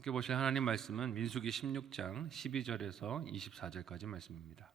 함께 보실 하나님 말씀은 민수기 16장 12절에서 24절까지 말씀입니다.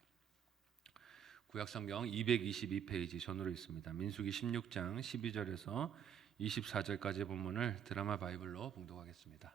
구약성경 222페이지 전으로 있습니다. 민수기 16장 12절에서 24절까지 본문을 드라마 바이블로 봉독하겠습니다.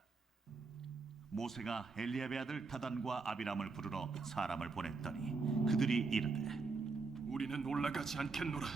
모세가 엘리압의 아들 다단과 아비람을 부르러 사람을 보냈더니 그들이 이르되 우리는 올라가지 않겠노라.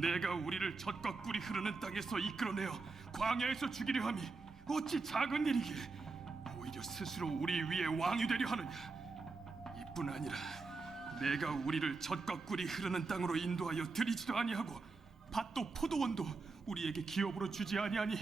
내가 우리를 젖과 꿀이 흐르는 땅에서 이끌어내어 광야에서 죽이려 함이 어찌 작은 일이길 오히려 스스로 우리 위에 왕이 되려 하느냐? 이뿐 아니라 내가 우리를 젖과 꿀이 흐르는 땅으로 인도하여 들이지도 아니하고 밭도 포도원도 우리에게 기업으로 주지 아니하니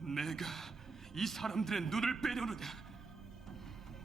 내가 이 사람들의 눈을 빼려느냐?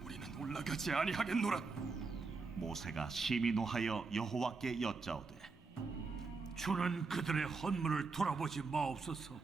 우리는 올라가지 아니하겠노라. 모세가 심히 노하여 여호와께 여짜오되 주는 그들의 헌물을 돌아보지 마옵소서.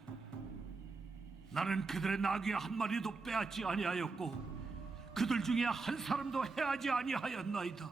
나는 그들의 나귀 한 마리도 빼앗지 아니하였고 그들 중에 한 사람도 해하지 아니하였나이다.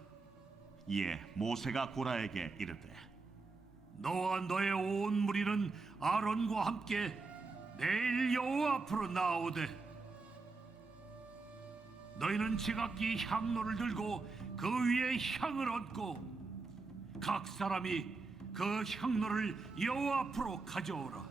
이에 모세가 고라에게 이르되 너와 너의 온 무리는 아론과 함께 내일 여호와 앞으로 나오되 너희는 지각기 향로를 들고 그 위에 향을 얹고 각 사람이 그 향로를 여호와 앞으로 가져오라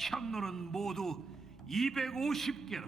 향로는 모두 250개라.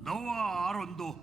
너와 아론도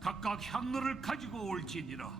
각각 향로를 가지고 올지니라.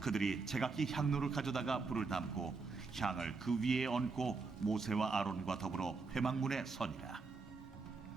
그들이 제각기 향로를 가져다가 불을 담고 향을 그 위에 얹고 모세와 아론과 더불어 회막문에 서니라.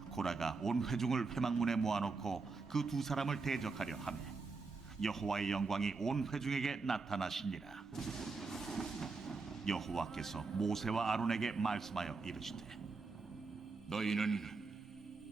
고라가 온 회중을 회막문에 모아놓고 그 두 사람을 대적하려 하매 여호와의 영광이 온 회중에게 나타나시니라 여호와께서 모세와 아론에게 말씀하여 이르시되 너희는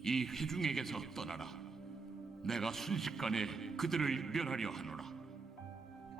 이 회중에게서 떠나라. 내가 순식간에 그들을 멸하려 하노라.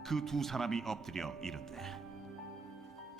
그 두 사람이 엎드려 이르되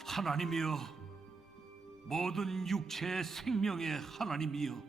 하나님이여 모든 육체의 생명의 하나님이여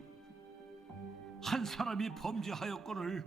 한 사람이 범죄하였거늘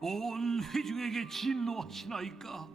온 회중에게 진노하시나이까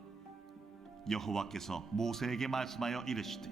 여호와께서 모세에게 말씀하여 이르시되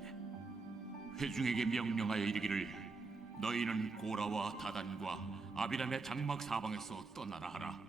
회중에게 명령하여 이르기를 너희는 고라와 다단과 아비람의 장막 사방에서 떠나라 하라.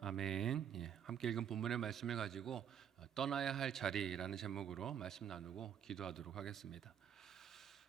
아멘. 예, 함께 읽은 본문의 말씀을 가지고 어, 떠나야 할 자리라는 제목으로 말씀 나누고 기도하도록 하겠습니다.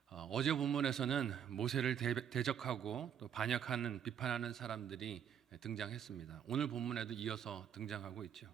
어, 어제 본문에서는 모세를 대, 대적하고 또 반역하는 비판하는 사람들이 등장했습니다. 오늘 본문에도 이어서 등장하고 있죠.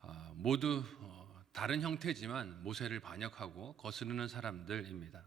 아, 모두 어, 다른 형태지만 모세를 반역하고 거스르는 사람들입니다.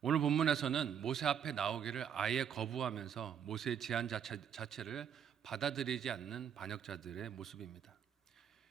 오늘 본문에서는 모세 앞에 나오기를 아예 거부하면서 모세의 제안 자체, 자체를 받아들이지 않는 반역자들의 모습입니다.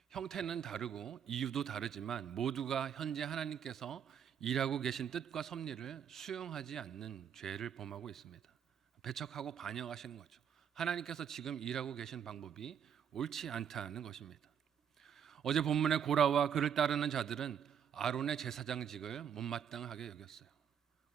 형태는 다르고 이유도 다르지만 모두가 현재 하나님께서 일하고 계신 뜻과 섭리를 수용하지 않는 죄를 범하고 있습니다. 배척하고 반역하시는 거죠. 하나님께서 지금 일하고 계신 방법이 옳지 않다는 것입니다. 어제 본문의 고라와 그를 따르는 자들은 아론의 제사장직을 못마땅하게 여겼어요.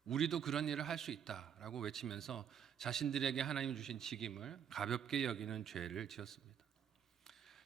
우리도 그런 일을 할 수 있다라고 외치면서 자신들에게 하나님 주신 직임을 가볍게 여기는 죄를 지었습니다.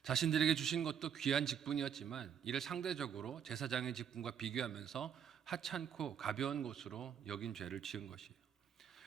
자신들에게 주신 것도 귀한 직분이었지만 이를 상대적으로 제사장의 직분과 비교하면서 하찮고 가벼운 것으로 여긴 죄를 지은 것이에요.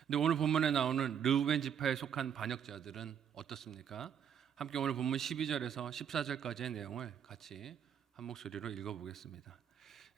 근데 오늘 본문에 나오는 르우벤 지파에 속한 반역자들은 어떻습니까? 함께 오늘 본문 12절에서 14절까지의 내용을 같이 한 목소리로 읽어보겠습니다.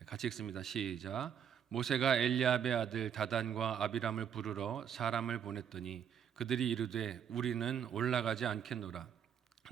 같이 읽습니다. 시작. 모세가 엘리압의 아들 다단과 아비람을 부르러 사람을 보냈더니 그들이 이르되 우리는 올라가지 않겠노라.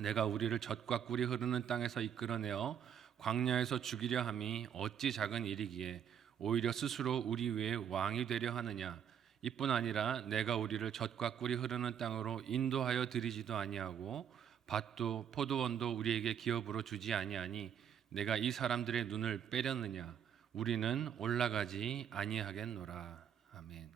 내가 우리를 젖과 꿀이 흐르는 땅에서 이끌어내어 광야에서 죽이려 함이 어찌 작은 일이기에 오히려 스스로 우리 위에 왕이 되려 하느냐. 이뿐 아니라 내가 우리를 젖과 꿀이 흐르는 땅으로 인도하여 드리지도 아니하고 밭도 포도원도 우리에게 기업으로 주지 아니하니 내가 이 사람들의 눈을 빼렸느냐 우리는 올라가지 아니하겠노라 아멘.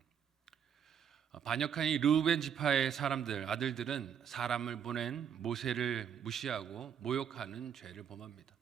어, 반역한 이 르우벤 지파의 사람들 아들들은 사람을 보낸 모세를 무시하고 모욕하는 죄를 범합니다.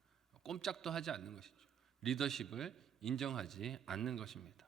꼼짝도 하지 않는 것이죠. 리더십을 인정하지 않는 것입니다.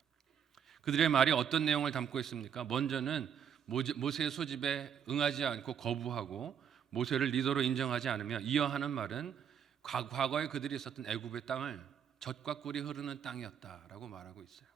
그들의 말이 어떤 내용을 담고 있습니까? 먼저는 모세의 소집에 응하지 않고 거부하고 모세를 리더로 인정하지 않으며 이어 하는 말은 과거에 그들이 있었던 애굽의 땅을 젖과 꿀이 흐르는 땅이었다라고 말하고 있어요.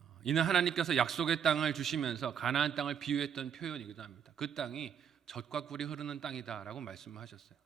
어, 이는 하나님께서 약속의 땅을 주시면서 가나안 땅을 비유했던 표현이기도 합니다. 그 땅이 젖과 꿀이 흐르는 땅이다라고 말씀하셨어요.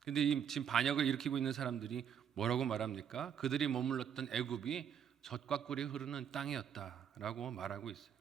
근데 이 지금 반역을 일으키고 있는 사람들이 뭐라고 말합니까? 그들이 머물렀던 애굽이 젖과 꿀이 흐르는 땅이었다라고 말하고 있어요.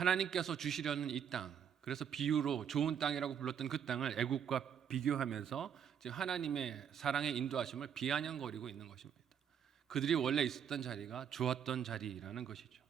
하나님께서 주시려는 이 땅, 그래서 비유로 좋은 땅이라고 불렀던 그 땅을 애굽과 비교하면서 지금 하나님의 사랑의 인도하심을 비아냥거리고 있는 것입니다. 그들이 원래 있었던 자리가 좋았던 자리라는 것이죠.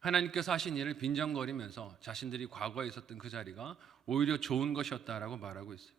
하나님께서 하신 일을 빈정거리면서 자신들이 과거에 있었던 그 자리가 오히려 좋은 것이었다라고 말하고 있어요.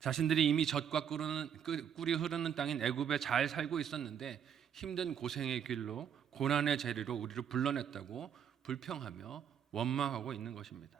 자신들이 이미 젖과 꿀은, 꿀이 흐르는 땅인 애굽에 잘 살고 있었는데 힘든 고생의 길로 고난의 재리로 우리를 불러냈다고 불평하며 원망하고 있는 것입니다.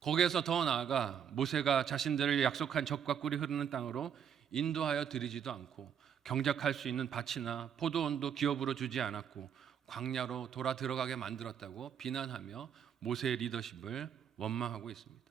거기에서 더 나아가 모세가 자신들을 약속한 젖과 꿀이 흐르는 땅으로 인도하여 드리지도 않고 경작할 수 있는 밭이나 포도원도 기업으로 주지 않았고 광야로 돌아 들어가게 만들었다고 비난하며 모세의 리더십을 원망하고 있습니다.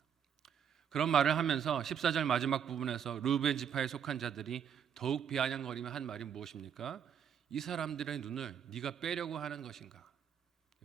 그런 말을 하면서 14절 마지막 부분에서 르우벤 지파에 속한 자들이 더욱 비아냥거리며 한 말이 무엇입니까? 이 사람들의 눈을 네가 빼려고 하는 것인가?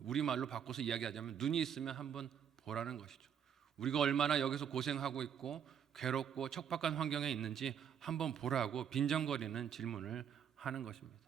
우리말로 바꿔서 이야기하자면 눈이 있으면 한번 보라는 것이죠. 우리가 얼마나 여기서 고생하고 있고 괴롭고 척박한 환경에 있는지 한번 보라고 빈정거리는 질문을 하는 것입니다.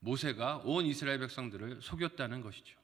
모세가 온 이스라엘 백성들을 속였다는 것이죠.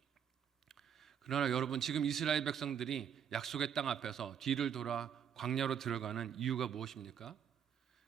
그러나 여러분 지금 이스라엘 백성들이 약속의 땅 앞에서 뒤를 돌아 광야로 들어가는 이유가 무엇입니까?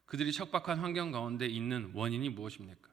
그들이 척박한 환경 가운데 있는 원인이 무엇입니까?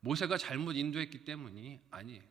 모세가 잘못 인도했기 때문이 아니에요.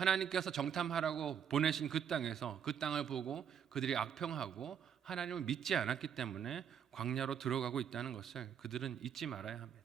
하나님께서 정탐하라고 보내신 그 땅에서 그 땅을 보고 그들이 악평하고 하나님을 믿지 않았기 때문에 광야로 들어가고 있다는 것을 그들은 잊지 말아야 합니다.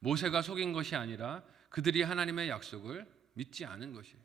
모세가 속인 것이 아니라 그들이 하나님의 약속을 믿지 않은 것이에요.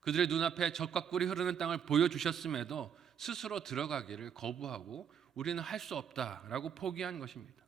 그들의 눈앞에 젖과 꿀이 흐르는 땅을 보여주셨음에도 스스로 들어가기를 거부하고 우리는 할 수 없다라고 포기한 것입니다.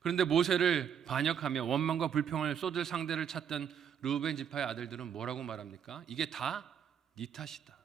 그런데 모세를 반역하며 원망과 불평을 쏟을 상대를 찾던 르우벤 지파의 아들들은 뭐라고 말합니까? 이게 다 네 탓이다.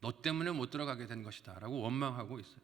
너 때문에 못 들어가게 된 것이다라고 원망하고 있어요.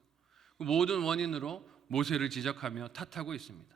그 모든 원인으로 모세를 지적하며 탓하고 있습니다.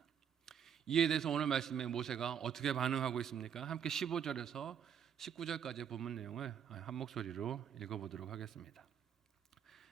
이에 대해서 오늘 말씀에 모세가 어떻게 반응하고 있습니까? 함께 15절에서 19절까지의 본문 내용을 한 목소리로 읽어보도록 하겠습니다.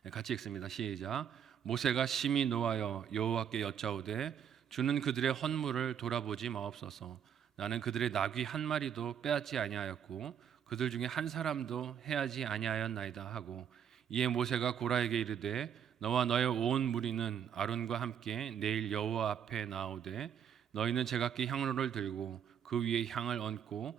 네, 같이 읽습니다. 시작. 모세가 심히 노하여 여호와께 여짜오되 주는 그들의 헌물을 돌아보지 마옵소서. 나는 그들의 나귀 한 마리도 빼앗지 아니하였고 그들 중에 한 사람도 해하지 아니하였나이다 하고 이에 모세가 고라에게 이르되 너와 너의 온 무리는 아론과 함께 내일 여호와 앞에 나오되 너희는 제각기 향로를 들고 그 위에 향을 얹고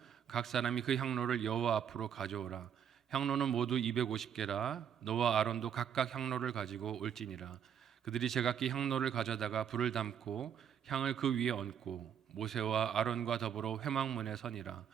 각 사람이 그 향로를 여호와 앞으로 가져오라. 향로는 모두 250개라. 너와 아론도 각각 향로를 가지고 올지니라. 그들이 제각기 향로를 가져다가 불을 담고 향을 그 위에 얹고 모세와 아론과 더불어 회막문에 서니라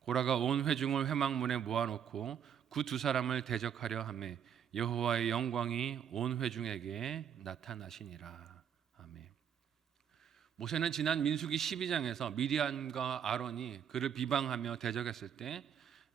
고라가 온 회중을 회막문에 모아놓고 그 두 사람을 대적하려 하매 여호와의 영광이 온 회중에게 나타나시니라 아멘. 모세는 지난 민수기 12장에서 미리안과 아론이 그를 비방하며 대적했을 때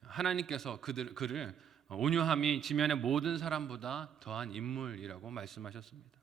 하나님께서 그들 그를 온유함이 지면의 모든 사람보다 더한 인물이라고 말씀하셨습니다.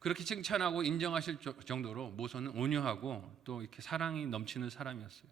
그렇게 칭찬하고 인정하실 정도로 모세는 온유하고 또 이렇게 사랑이 넘치는 사람이었어요.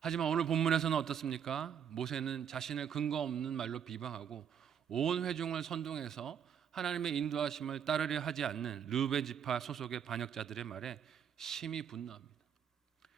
하지만 오늘 본문에서는 어떻습니까? 모세는 자신을 근거 없는 말로 비방하고 온 회중을 선동해서 하나님의 인도하심을 따르려 하지 않는 르베 지파 소속의 반역자들의 말에 심히 분노합니다.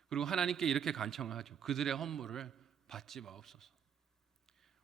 그리고 하나님께 이렇게 간청을 하죠. 그들의 헌물을 받지 마옵소서.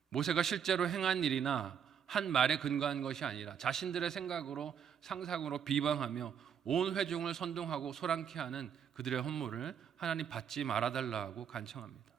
모세가 실제로 행한 일이나 한 말에 근거한 것이 아니라 자신들의 생각으로 상상으로 비방하며 온 회중을 선동하고 소란케 하는 그들의 헌물을 하나님 받지 말아달라고 간청합니다.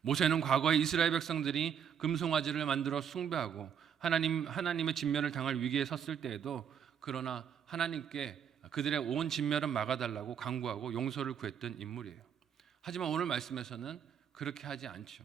모세는 과거에 이스라엘 백성들이 금송아지를 만들어 숭배하고 하나님 하나님의 진멸을 당할 위기에 섰을 때에도 그러나 하나님께 그들의 온 진멸은 막아달라고 강구하고 용서를 구했던 인물이에요. 하지만 오늘 말씀에서는 그렇게 하지 않죠.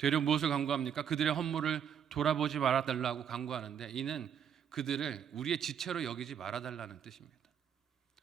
되려 무엇을 강구합니까? 그들의 헌물을 돌아보지 말아달라고 강구하는데 이는 그들을 우리의 지체로 여기지 말아달라는 뜻입니다.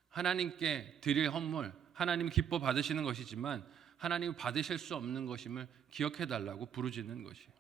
하나님께 드릴 헌물, 하나님 기뻐 받으시는 것이지만 하나님 받으실 수 없는 것임을 기억해 달라고 부르짖는 것이에요.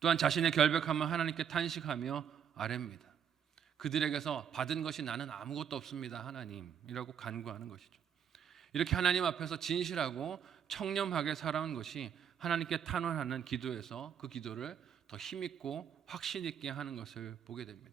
또한 자신의 결백함을 하나님께 탄식하며 아뢰입니다. 그들에게서 받은 것이 나는 아무것도 없습니다. 하나님이라고 간구하는 것이죠. 이렇게 하나님 앞에서 진실하고 청렴하게 살아온 것이 하나님께 탄원하는 기도에서 그 기도를 더 힘있고 확신 있게 하는 것을 보게 됩니다.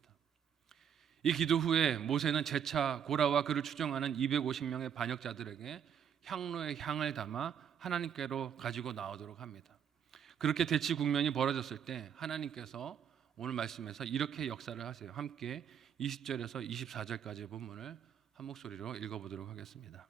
이 기도 후에 모세는 재차 고라와 그를 추종하는 250명의 반역자들에게 향로의 향을 담아 하나님께로 가지고 나오도록 합니다. 그렇게 대치 국면이 벌어졌을 때 하나님께서 오늘 말씀에서 이렇게 역사를 하세요. 함께 20절에서 24절까지의 본문을 한 목소리로 읽어보도록 하겠습니다.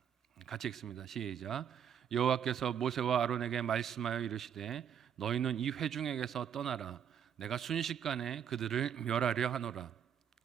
같이 읽습니다. 시작. 여호와께서 모세와 아론에게 말씀하여 이르시되 너희는 이 회중에게서 떠나라. 내가 순식간에 그들을 멸하려 하노라.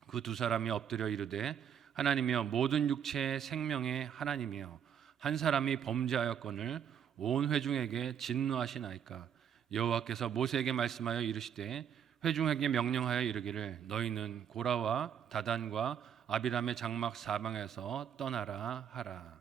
그 두 사람이 엎드려 이르되 하나님이여 모든 육체의 생명의 하나님이여 한 사람이 범죄하였거늘 온 회중에게 진노하시나이까 여호와께서 모세에게 말씀하여 이르시되 회중에게 명령하여 이르기를 너희는 고라와 다단과 아비람의 장막 사방에서 떠나라 하라.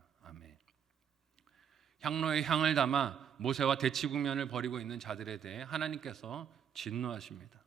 향로의 향을 담아 모세와 대치 국면을 벌이고 있는 자들에 대해 하나님께서 진노하십니다.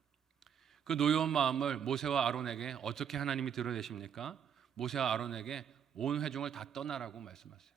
그 노여운 마음을 모세와 아론에게 어떻게 하나님이 드러내십니까? 모세와 아론에게 온 회중을 다 떠나라고 말씀하세요.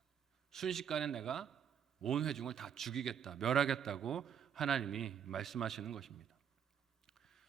순식간에 내가 온 회중을 다 죽이겠다, 멸하겠다고 하나님이 말씀하시는 것입니다.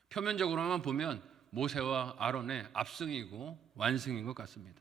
표면적으로만 보면 모세와 아론의 압승이고 완승인 것 같습니다.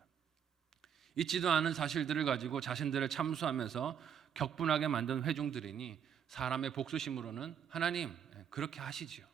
있지도 않은 사실들을 가지고 자신들을 참수하면서 격분하게 만든 회중들이니 사람의 복수심으로는 하나님 그렇게 하시지요.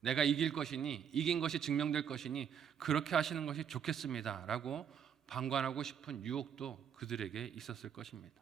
내가 이길 것이니 이긴 것이 증명될 것이니 그렇게 하시는 것이 좋겠습니다라고 방관하고 싶은 유혹도 그들에게 있었을 것입니다.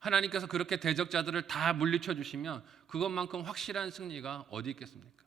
하나님께서 그렇게 대적자들을 다 물리쳐 주시면 그것만큼 확실한 승리가 어디 있겠습니까?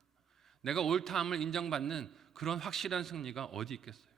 내가 옳다함을 인정받는 그런 확실한 승리가 어디 있겠어요?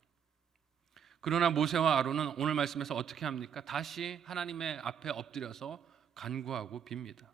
그러나 모세와 아론은 오늘 말씀에서 어떻게 합니까? 다시 하나님의 앞에 엎드려서 간구하고 빕니다.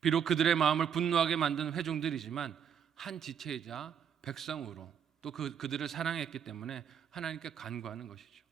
비록 그들의 마음을 분노하게 만든 회중들이지만 한 지체이자 백성으로 또 그, 그들을 사랑했기 때문에 하나님께 간구하는 것이죠.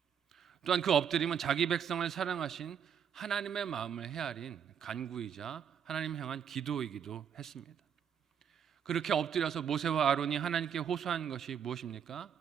또한 그 엎드림은 자기 백성을 사랑하신 하나님의 마음을 헤아린 간구이자 하나님 향한 기도이기도 했습니다. 그렇게 엎드려서 모세와 아론이 하나님께 호소한 것이 무엇입니까?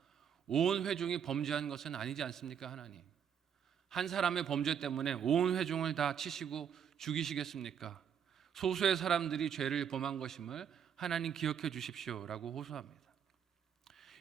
온 회중이 범죄한 것은 아니지 않습니까, 하나님? 한 사람의 범죄 때문에 온 회중을 다 치시고 죽이시겠습니까? 소수의 사람들이 죄를 범한 것임을 하나님 기억해 주십시오라고 호소합니다.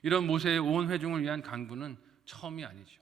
이런 모세의 온 회중을 위한 간구는 처음이 아니죠.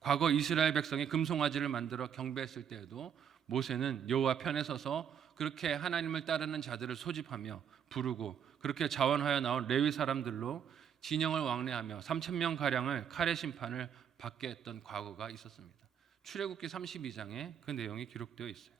과거 이스라엘 백성이 금송아지를 만들어 경배했을 때에도 모세는 여호와 편에 서서 그렇게 하나님을 따르는 자들을 소집하며 부르고 그렇게 자원하여 나온 레위 사람들로 진영을 왕래하며 3천 명 가량을 칼의 심판을 받게 했던 과거가 있었습니다. 출애굽기 32장에 그 내용이 기록되어 있어요.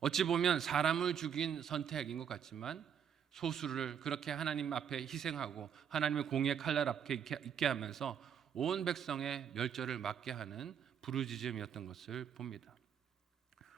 어찌 보면 사람을 죽인 선택인 것 같지만 소수를 그렇게 하나님 앞에 희생하고 하나님의 공의 칼날 앞에 있게 하면서 온 백성의 멸절을 막게 하는 부르짖음이었던 것을 봅니다.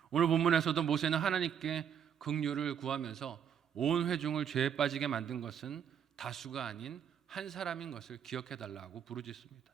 오늘 본문에서도 모세는 하나님께 긍휼을 구하면서 온 회중을 죄에 빠지게 만든 것은 다수가 아닌 한 사람인 것을 기억해 달라고 부르짖습니다.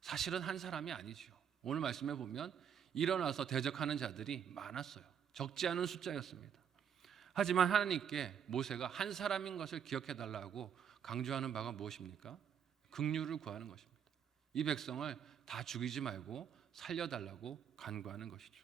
사실은 한 사람이 아니죠. 오늘 말씀에 보면 일어나서 대적하는 자들이 많았어요. 적지 않은 숫자였습니다. 하지만 하나님께 모세가 한 사람인 것을 기억해 달라고 강조하는 바가 무엇입니까? 긍휼을 구하는 것입니다. 이 백성을 다 죽이지 말고 살려 달라고 간구하는 것이죠.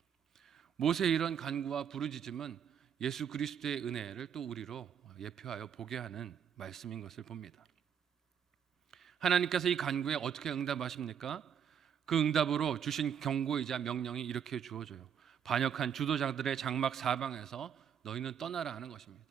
모세의 이런 간구와 부르짖음은 예수 그리스도의 은혜를 또 우리로 예표하여 보게 하는 말씀인 것을 봅니다. 하나님께서 이 간구에 어떻게 응답하십니까? 그 응답으로 주신 경고이자 명령이 이렇게 주어져요. 반역한 주도자들의 장막 사방에서 너희는 떠나라 하는 것입니다.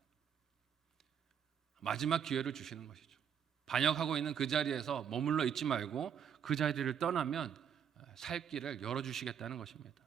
마지막 기회를 주시는 것이죠. 반역하고 있는 그 자리에서 머물러 있지 말고 그 자리를 떠나면 살 길을 열어주시겠다는 것입니다.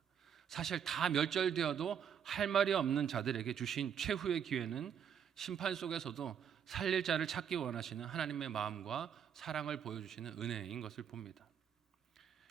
사실 다 멸절되어도 할 말이 없는 자들에게 주신 최후의 기회는 심판 속에서도 살릴 자를 찾기 원하시는 하나님의 마음과 사랑을 보여주시는 은혜인 것을 봅니다.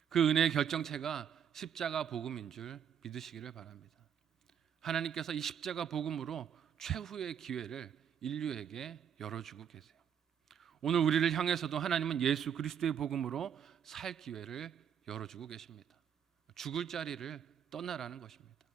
그 은혜의 결정체가 십자가 복음인 줄 믿으시기를 바랍니다. 하나님께서 이 십자가 복음으로 최후의 기회를 인류에게 열어주고 계세요. 오늘 우리를 향해서도 하나님은 예수 그리스도의 복음으로 살 기회를 열어주고 계십니다. 죽을 자리를 떠나라는 것입니다.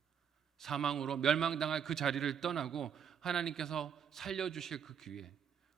사망으로 멸망당할 그 자리를 떠나고 하나님께서 살려주실 그 기회,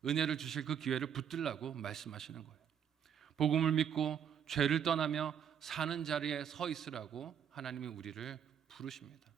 은혜를 주실 그 기회를 붙들라고 말씀하시는 거예요. 복음을 믿고 죄를 떠나며 사는 자리에 서 있으라고 하나님이 우리를 부르십니다.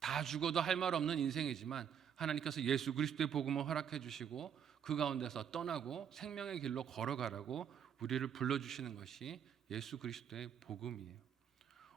다 죽어도 할 말 없는 인생이지만 하나님께서 예수 그리스도의 복음을 허락해 주시고 그 가운데서 떠나고 생명의 길로 걸어가라고 우리를 불러 주시는 것이 예수 그리스도의 복음이에요.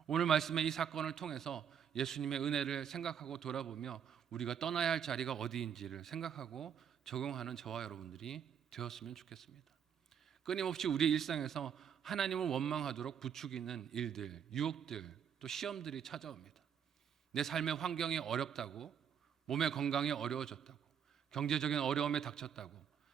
오늘 말씀의 이 사건을 통해서 예수님의 은혜를 생각하고 돌아보며 우리가 떠나야 할 자리가 어디인지를 생각하고 적용하는 저와 여러분들이 되었으면 좋겠습니다. 끊임없이 우리 일상에서 하나님을 원망하도록 부추기는 일들, 유혹들, 또 시험들이 찾아옵니다. 내 삶의 환경이 어렵다고, 몸의 건강이 어려워졌다고, 경제적인 어려움에 닥쳤다고,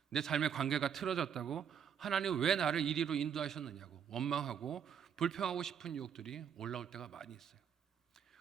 내 삶의 관계가 틀어졌다고, 하나님 왜 나를 이리로 인도하셨느냐고 원망하고 불평하고 싶은 유혹들이 올라올 때가 많이 있어요.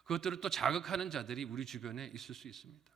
그것들을 또 자극하는 자들이 우리 주변에 있을 수 있습니다.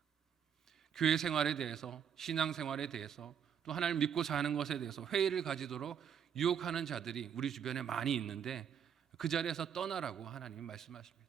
교회 생활에 대해서, 신앙 생활에 대해서, 또 하나님 믿고 사는 것에 대해서 회의를 가지도록 유혹하는 자들이 우리 주변에 많이 있는데 그 자리에서 떠나라고 하나님이 말씀하십니다.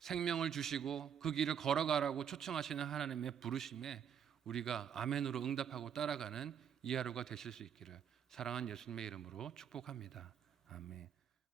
생명을 주시고 그 길을 걸어가라고 초청하시는 하나님의 부르심에 우리가 아멘으로 응답하고 따라가는 이 하루가 되실 수 있기를 사랑하는 예수님의 이름으로 축복합니다. 아멘.